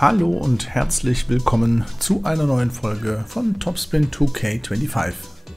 Hallo und herzlich willkommen zu einer neuen Folge von Topspin 2K25.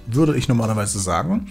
Würde ich normalerweise sagen.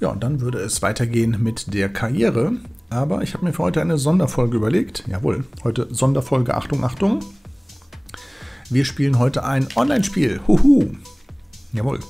Ja, und dann würde es weitergehen mit der Karriere. Aber ich habe mir für heute eine Sonderfolge überlegt. Jawohl, heute Sonderfolge, Achtung, Achtung. Wir spielen heute ein Online-Spiel. Huhu. Jawohl.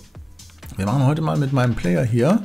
Wir machen heute mal mit meinem Player hier.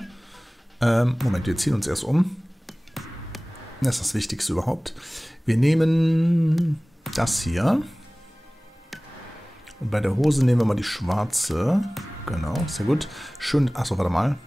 Ähm, Moment, wir ziehen uns erst um. Das ist das Wichtigste überhaupt. Wir nehmen das hier. Und bei der Hose nehmen wir mal die schwarze. Genau, sehr gut. Schön, achso, warte mal.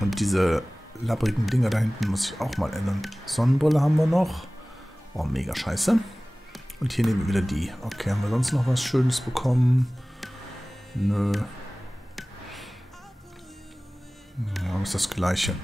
Und diese labbrigen Dinger da hinten muss ich auch mal ändern. Sonnenbrille haben wir noch. Oh, mega scheiße. Und hier nehmen wir wieder die. Okay, haben wir sonst noch was Schönes bekommen? Nö. Ja, ist das gleiche.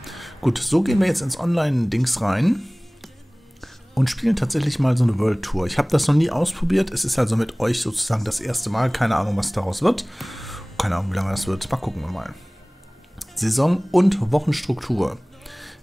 Gut, so gehen wir jetzt ins Online-Dings rein und spielen tatsächlich mal so eine World Tour. Ich habe das noch nie ausprobiert. Es ist also mit euch sozusagen das erste Mal. Keine Ahnung, was daraus wird. Keine Ahnung, wie lange das wird. Mal gucken wir mal. Saison- und Wochenstruktur.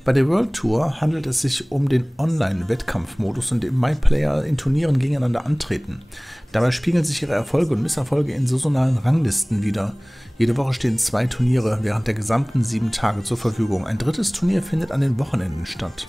Bei der World Tour handelt es sich um den Online-Wettkampfmodus, in dem MyPlayer in Turnieren gegeneinander antreten. Dabei spiegeln sich ihre Erfolge und Misserfolge in saisonalen Ranglisten wieder. Jede Woche stehen zwei Turniere während der gesamten sieben Tage zur Verfügung. Ein drittes Turnier findet an den Wochenenden statt.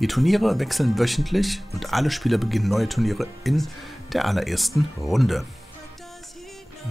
Die Turniere wechseln wöchentlich und alle Spieler beginnen neue Turniere in der allerersten Runde.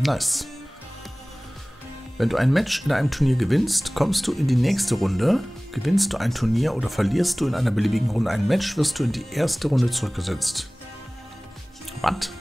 Nice. Wenn du ein Match in einem Turnier gewinnst, kommst du in die nächste Runde. Gewinnst du ein Turnier oder verlierst du in einer beliebigen Runde ein Match, wirst du in die erste Runde zurückgesetzt. Was?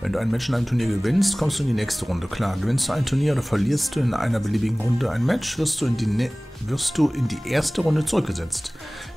Wenn du ein Match in einem Turnier gewinnst, kommst du in die nächste Runde. Klar, gewinnst du ein Turnier oder verlierst du in einer beliebigen Runde ein Match, wirst du in die, wirst du in die erste Runde zurückgesetzt.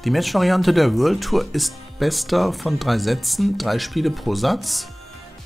Die Match-Variante der World Tour ist bester von drei Sätzen, drei Spiele pro Satz.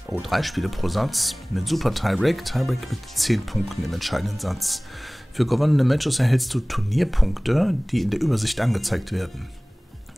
Oh, drei Spiele pro Satz. Mit super Tiebreak. Tiebreak mit 10 Punkten im entscheidenden Satz. Für gewonnene Matches erhältst du Turnierpunkte, die in der Übersicht angezeigt werden.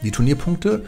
Die Turnierpunkte,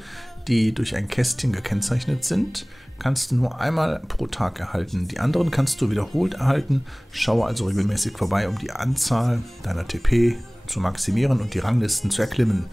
die durch ein Kästchen gekennzeichnet sind, kannst du nur einmal pro Tag erhalten. Die anderen kannst du wiederholt erhalten. Schaue also regelmäßig vorbei, um die Anzahl deiner TP zu maximieren und die Ranglisten zu erklimmen.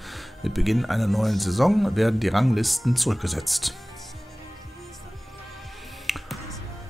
Mit Beginn einer neuen Saison werden die Ranglisten zurückgesetzt.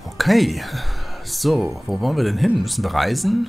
Okay, so, wo wollen wir denn hin? Müssen wir reisen?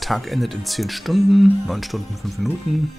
Tag endet in 10 Stunden, 9 Stunden, 5 Minuten.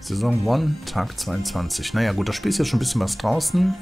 Saison 1, Tag 22. Naja gut, das Spiel ist ja schon ein bisschen was draußen.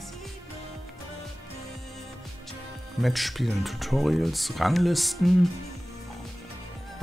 Match spielen, Tutorials, Ranglisten.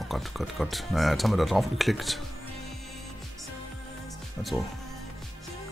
Oh Gott, Gott, Gott. Naja, jetzt haben wir da drauf geklickt. Also,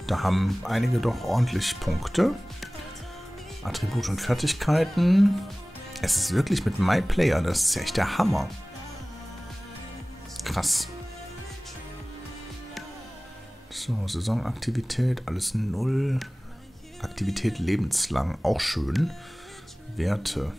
da haben einige doch ordentlich Punkte. Attribute und Fertigkeiten. Es ist wirklich mit MyPlayer, das ist ja echt der Hammer. Krass. So, Saisonaktivität, alles null. Aktivität lebenslang, auch schön. Werte.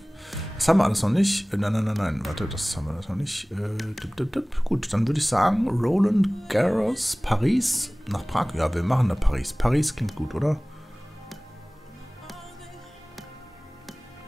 Das haben wir alles noch nicht. Äh, nein, nein, nein, nein. Warte, das haben wir alles noch nicht. Äh, dip, dip, dip. Gut, dann würde ich sagen, Roland Garros, Paris, nach Prag. Ja, wir machen da Paris. Paris klingt gut, oder?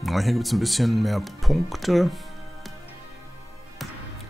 Ja, hier gibt es ein bisschen mehr Punkte.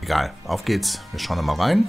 Egal, auf geht's. Wir schauen da mal rein.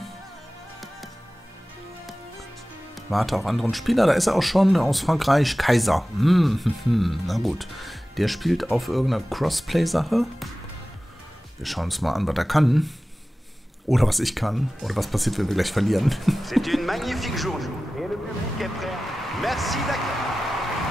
Warte auf anderen Spieler. Da ist er auch schon aus Frankreich. Kaiser. Hm, hm, hm. Na gut. Der spielt auf irgendeiner Crossplay-Sache. Wir schauen uns mal an, was er kann. Oder was ich kann. Oder was passiert, wenn wir gleich verlieren. C'est une magnifique journée. Et le public est prêt. Merci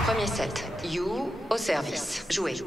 Premier set. You au service. Jouez.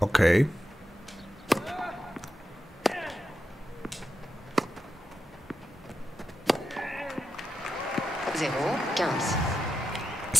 Okay. Zero, 15.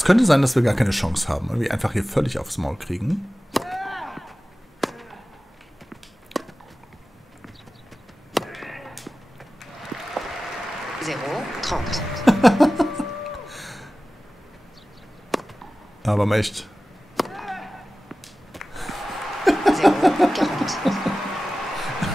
Es könnte sein, dass wir gar keine Chance haben, weil wir einfach hier völlig aufs Maul kriegen. Zero, 30. Aber echt. Zero, 40.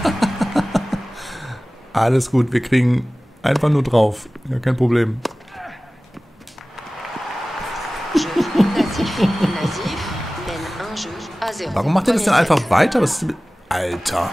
Alles gut, wir kriegen einfach nur drauf. Ja, kein Problem. Warum macht ihr das denn einfach weiter? Was ist denn mit... Alter.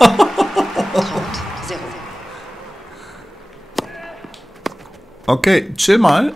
okay, chill mal.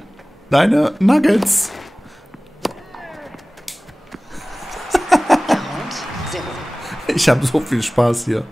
Deine Nuggets. ich habe so viel Spaß hier.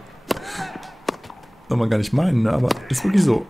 Soll man gar nicht meinen, ne? aber ist wirklich so.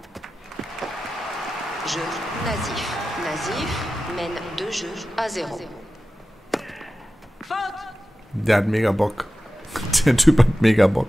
Der hat mega Bock. Der Typ hat mega Bock.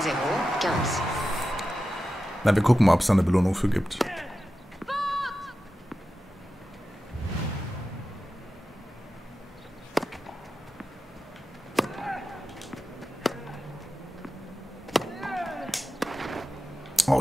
Zéro, 15. Na, wir gucken mal, ob es da eine Belohnung für gibt.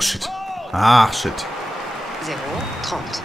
Oh shit. Ach shit. 0, 30.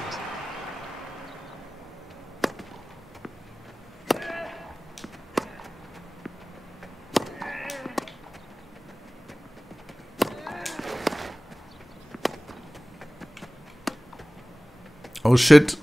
Oh shit.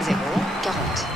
Zéro, 40.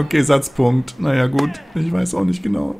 Okay, Satzpunkt. Naja, gut. Ich weiß auch nicht genau.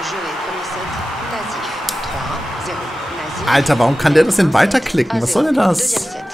Jeu et premier set. Nasif. 3, 0. Nasif. Alter, warum kann der das denn weiterklicken? Was soll denn das? Deuxième set.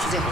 15, 0.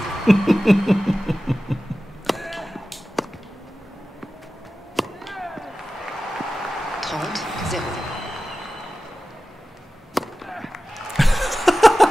Trente, zéro.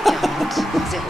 Quarante, zéro.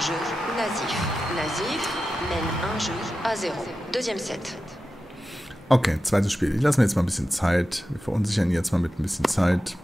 Jeu Nasif. Nasif mène un jeu à zéro. Deuxième set. Okay, zweites Spiel. Ich lasse mir jetzt mal ein bisschen Zeit. Wir verunsichern jetzt mal mit ein bisschen Zeit.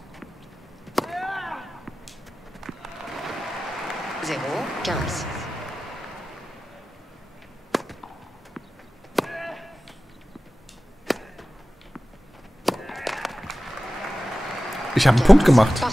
Ich habe einen Punkt gemacht.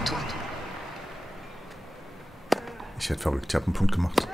Ich werde verrückt. Ich habe einen Punkt gemacht.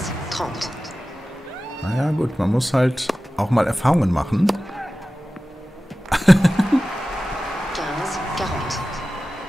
Quinze, trente. Naja, gut. Man muss halt auch mal Erfahrungen machen.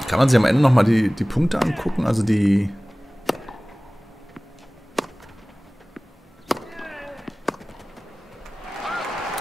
Kann man sich am Ende nochmal die, die Punkte angucken? Also die...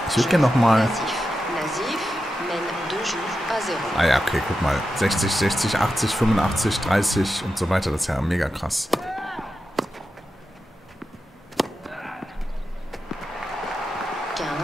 Ich würde gerne nochmal... Ah ja, okay, guck mal. 60, 60, 80, 85, 30 und so weiter. Das ist ja mega krass.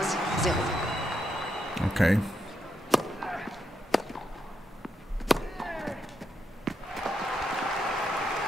Quinze, zéro. Okay.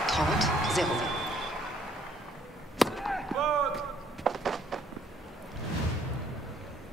Trente, zéro.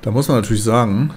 Da muss man natürlich sagen...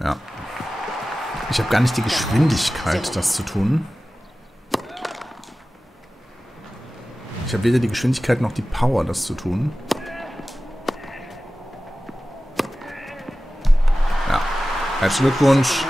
Ja. Ich habe gar nicht die Geschwindigkeit, das zu tun. Ich habe weder die Geschwindigkeit noch die Power, das zu tun. Herzlichen Glückwunsch.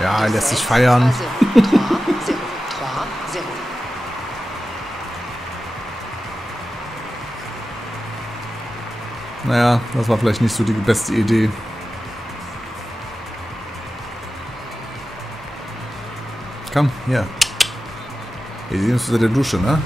Ja, lässt sich feiern. Naja, das war vielleicht nicht so die beste Idee. Komm, hier. Wir sehen uns unter der Dusche, ne?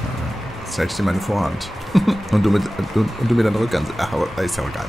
Zeig ich dir meine Vorhand. und, du mit, und, und du mir deine Rückhand. Ach, aber ist ja auch egal.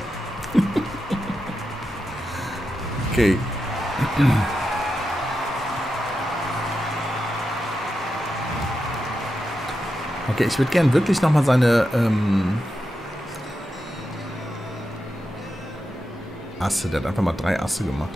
okay. Okay, ich würde gern wirklich nochmal seine ähm, Asse, der hat einfach mal drei Asse gemacht.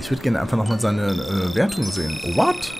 Ich würde gerne einfach nochmal seine äh, Wertung sehen. Oh, what?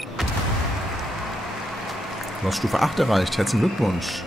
Du hast Stufe 8 erreicht. Herzlichen Glückwunsch.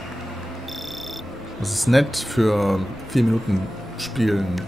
Das ist nett für vier Minuten Spielen.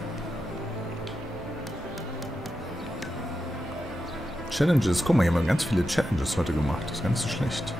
Challenges. Guck mal, hier haben wir ganz viele Challenges heute gemacht. Das ist ganz so schlecht.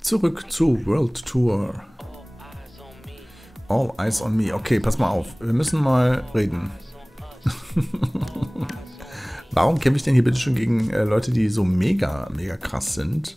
Zurück zu World Tour. All eyes on me. Okay, pass mal auf. Wir müssen mal reden. Warum kämpfe ich denn hier bitte schon gegen äh, Leute, die so mega, mega krass sind?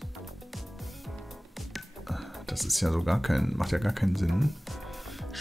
Das ist ja so gar kein, macht ja gar keinen Sinn.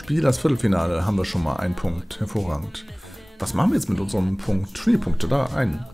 Spiel das Viertelfinale, haben wir schon mal einen Punkt. Hervorragend. Was machen wir jetzt mit unserem Punkt? Turnierpunkte, da, einen.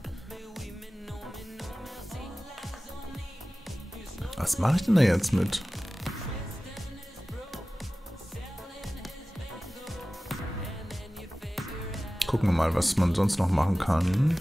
Was mache ich denn da jetzt mit? Gucken wir mal, was man sonst noch machen kann.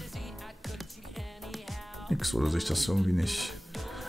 Nix, oder sich das irgendwie nicht...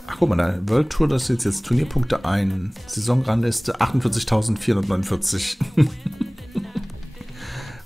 Ach, guck mal, da World Tour, das ist jetzt, Turnierpunkte ein. Saisonrangliste 48.449.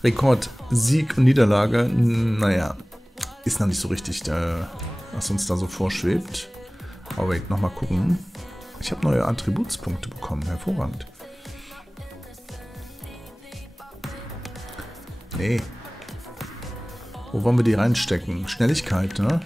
Rekord Sieg und Niederlage, naja, ist noch nicht so richtig, was uns da so vorschwebt. Aber wait, nochmal gucken. Ich habe neue Attributspunkte bekommen, hervorragend. Nee. Wo wollen wir die reinstecken? Schnelligkeit, ne?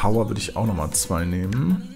Power würde ich auch nochmal zwei nehmen.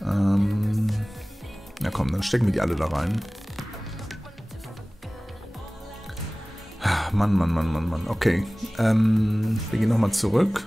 Ähm, ja komm, dann stecken wir die alle da rein. Mann, Mann, Mann, Mann, Mann. Okay. Ähm, wir gehen nochmal zurück.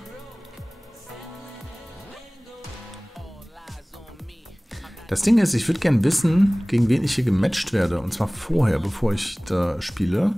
Das Ding ist, ich würde gerne wissen, gegen wen ich hier gematcht werde. Und zwar vorher, bevor ich da spiele.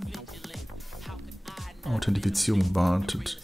Authentifizierung wartet.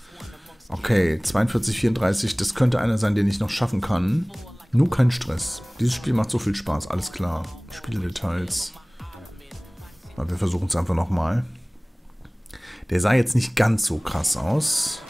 Okay, 42, 34, das könnte einer sein, den ich noch schaffen kann. Nur kein Stress. Dieses Spiel macht so viel Spaß, alles klar. Spieledetails. Aber wir versuchen es einfach nochmal. Der sah jetzt nicht ganz so krass aus.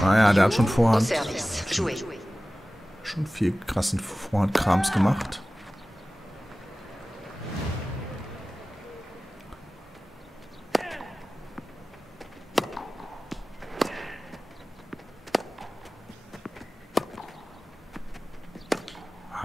Naja, ah der hat schon Vorhand. Schon viel krassen Vorhandkrams gemacht.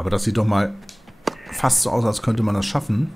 Aber das sieht doch mal fast so aus, als könnte man das schaffen.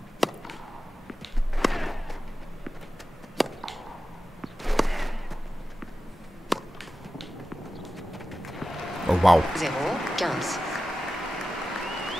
Oh, wow.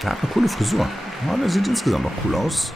Der hat eine coole Frisur. Ja, der sieht insgesamt auch cool aus.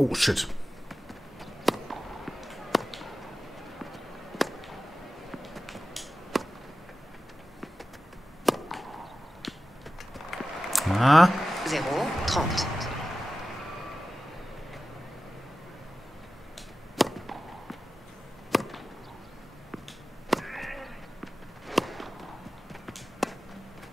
Oh, shit. Ah. 0, 30.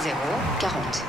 Zéro, quarante.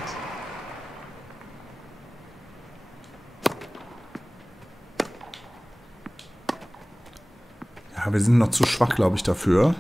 Ja, wir sind noch zu schwach, glaube ich, dafür.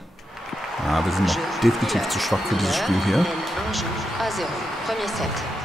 Ja, wir sind noch definitiv zu schwach für dieses Spiel hier. mène un jeu à 0. Premier set.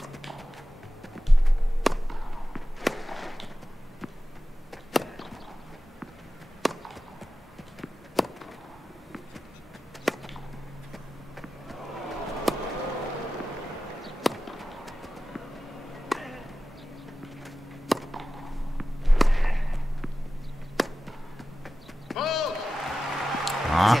Ah, 0,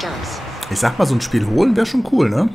15. ich sag mal, so ein Spiel holen wäre schon cool, ne?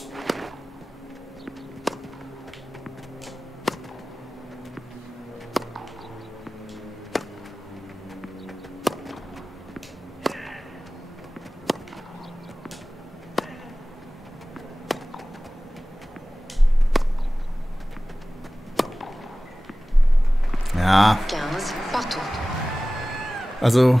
Also,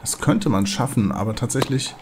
das könnte man schaffen, aber tatsächlich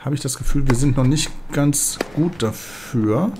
habe ich das Gefühl, wir sind noch nicht ganz gut dafür.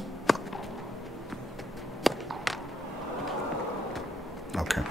Okay.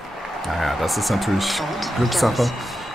Naja, das ist natürlich Glückssache.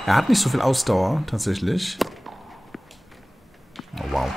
Er hat nicht so viel Ausdauer, tatsächlich. Oh, wow.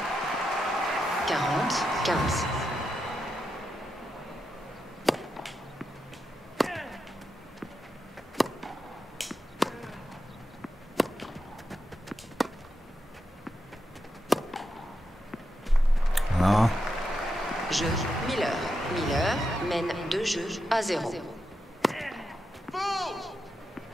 Garant, ganz.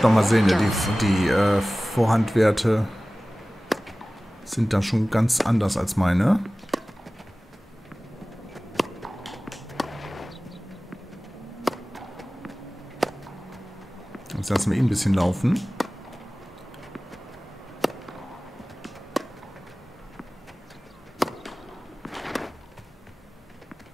Da kann man das doch mal sehen. Ja, die die äh, Vorhandwerte sind da schon ganz anders als meine. Jetzt lassen wir ihn ein bisschen laufen.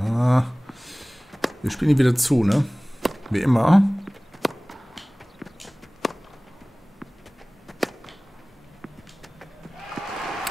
Ah, spielen ihn wieder zu, ne? Wie immer.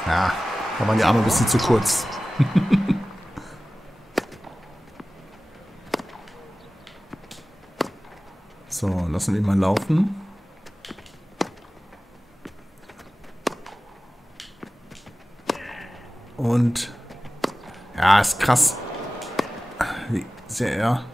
Ja, da waren die Arme ein bisschen zu kurz. so, lassen wir ihn mal laufen. Und ja, ist krass. Wie sehr er.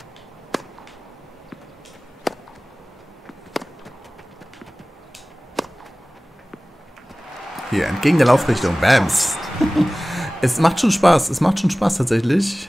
Hier, entgegen der Laufrichtung. Bams. es macht schon Spaß. Es macht schon Spaß tatsächlich.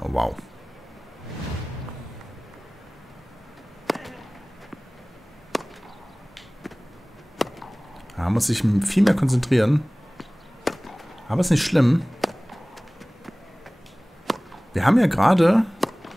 Oh, wow. Da muss ich viel mehr konzentrieren. Aber ist nicht schlimm. Wir haben ja gerade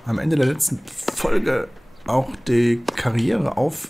am Ende der letzten Folge auch die Karriere auf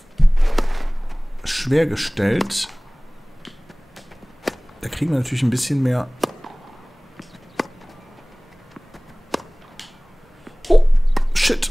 schwer gestellt. Da kriegen wir natürlich ein bisschen mehr... Oh, shit.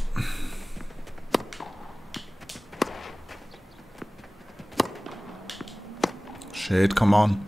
Shit, come on.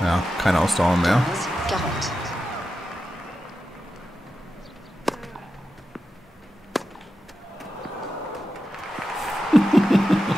Ja, keine Ausdauer mehr. 40.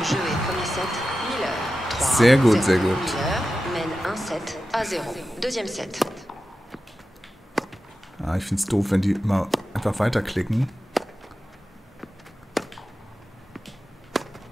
Jeu et premier set, Miller. 3, Sehr gut, 0. sehr gut. Miller mène un set à 0. Deuxième set. Ja, ich finde es doof, wenn die immer einfach weiterklicken.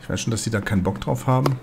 Ich weiß schon, dass die da keinen Bock drauf haben.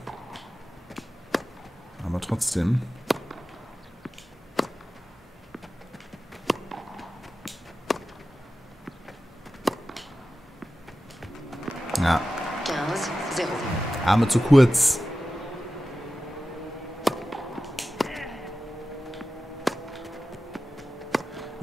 Aber trotzdem. Ja, 15, 0. Arme zu kurz.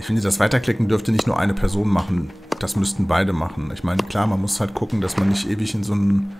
Ich finde, das Weiterklicken dürfte nicht nur eine Person machen. Das müssten beide machen. Ich meine, klar, man muss halt gucken, dass man nicht ewig in so einem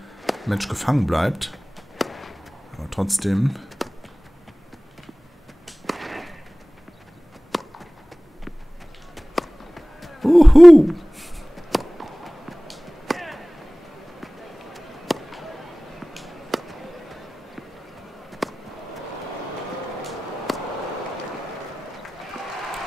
Match gefangen bleibt. Aber trotzdem. Uhu.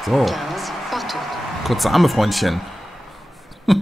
So, 15, partout. Kurze Arme, Freundchen.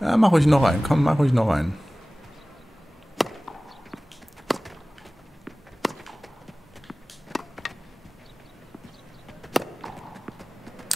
ja, mach ruhig noch einen. Komm, mach ruhig noch einen.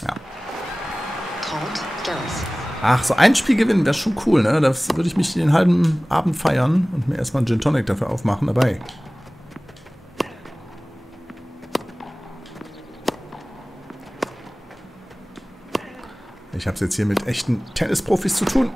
Ja. 30, 15. Ach, so ein Spiel gewinnen wäre schon cool, ne? Das würde ich mich den halben Abend feiern und mir erstmal einen Gin Tonic dafür aufmachen dabei. Ich habe es jetzt hier mit echten Tennisprofis zu tun.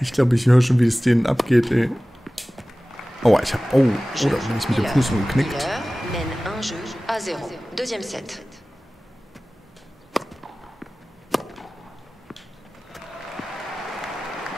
ich glaube, ich höre schon, wie es denen abgeht, ey. Aua, ich habe... Oh, oh, da bin ich mit dem Fuß umgeknickt.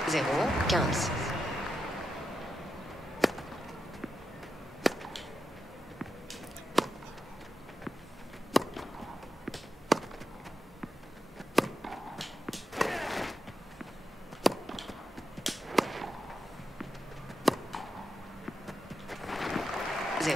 Zero, 15.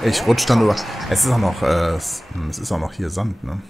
Ich rutsch dann nur. Es ist auch noch, äh, es ist auch noch hier Sand, ne?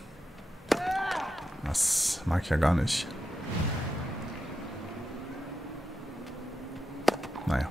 Das mag ich ja gar nicht. Naja.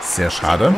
Sehr schade.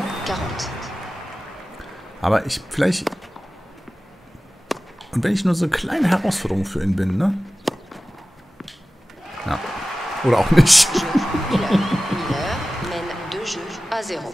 Aber ich vielleicht... Und wenn ich nur so eine kleine Herausforderung für ihn bin, ne? Ja. Oder auch nicht. Miller, mène deux jeux à zéro.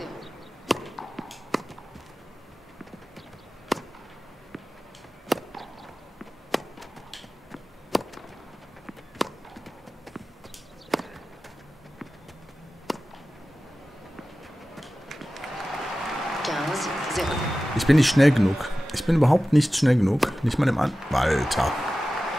15, 0. Ich bin nicht schnell genug. Ich bin überhaupt nicht schnell genug. Nicht mal im An... Alter.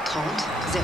30, 0.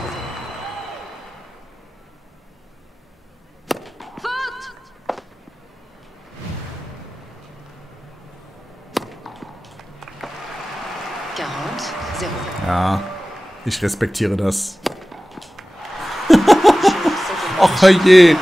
Ja, ich respektiere das. Ach je.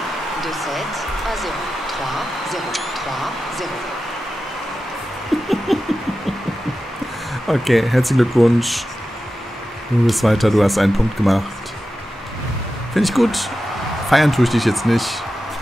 Okay, herzlichen Glückwunsch. Du bist weiter, du hast einen Punkt gemacht. Finde ich gut. Feiern tue ich dich jetzt nicht.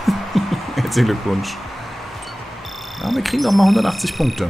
herzlichen Glückwunsch. Ja, wir kriegen doch mal 180 Punkte.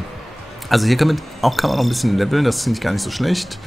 Also hier kann man auch kann man noch ein bisschen leveln, das finde ich gar nicht so schlecht.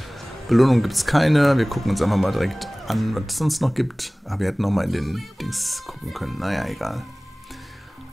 Belohnung gibt es keine. Wir gucken uns einfach mal direkt an, was es sonst noch gibt. Aber ah, wir hätten noch mal in den Dings gucken können. Naja, egal.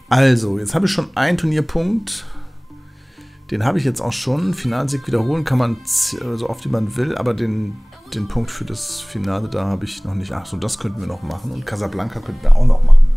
Also, jetzt habe ich schon einen Turnierpunkt. Den habe ich jetzt auch schon. Finalsieg wiederholen kann man so oft wie man will, aber den, den Punkt für das Finale da habe ich noch nicht. Ach so, das könnten wir noch machen. Und Casablanca könnten wir auch noch machen.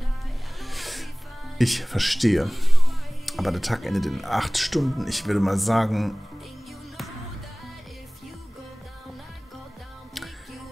Ich verstehe. Aber der Tag endet in acht Stunden. Ich würde mal sagen,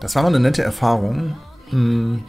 das war mal eine nette Erfahrung. Hm,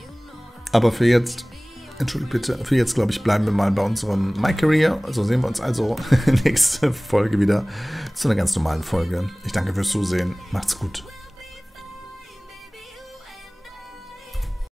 aber für jetzt Entschuldigt bitte, für jetzt glaube ich bleiben wir mal bei unserem My Career. Also sehen wir uns also nächste Folge wieder zu einer ganz normalen Folge. Ich danke fürs Zusehen. Macht's gut.